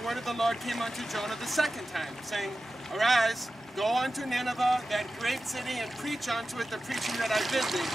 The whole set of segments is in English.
word of the Lord came unto Jonah the second time, saying, Arise, go unto Nineveh, that great city, and preach unto it the preaching that I bid thee.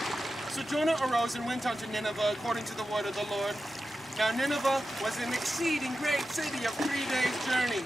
So Jonah arose and went unto Nineveh according to the word of the Lord. Now Nineveh was an exceeding great city of three days' journey.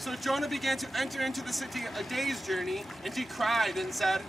So Jonah began to enter into the city a day's journey, and he cried and said,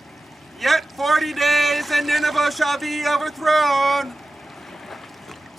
Yet forty days, and Nineveh shall be overthrown.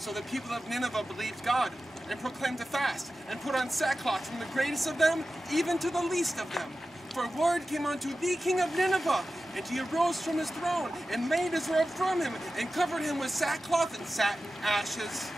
So the people of Nineveh believed God, and proclaimed a fast, and put on sackcloth from the greatest of them even to the least of them. For word came unto the king of Nineveh, and he arose from his throne, and made his robe from him, and covered him with sackcloth and sat in ashes.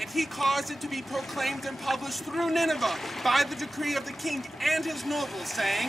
And he caused it to be proclaimed and published through Nineveh by the decree of the king and his nobles, saying,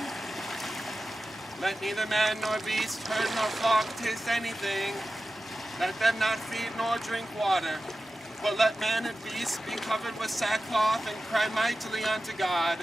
Let neither man nor beast, herd nor flock taste anything. Let them not feed nor drink water. But let man and beast be covered with sackcloth and cry mightily unto God.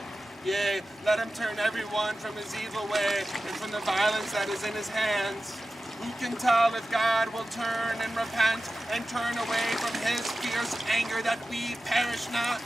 Yea, let him turn every one from his evil way and from the violence that is in his hands. Who can tell if God will turn and repent and turn away from his fierce anger that we perish not?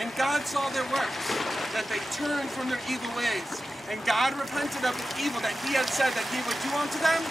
And God saw their works, that they turned from their evil ways. And God repented of the evil that he had said that he would do unto them,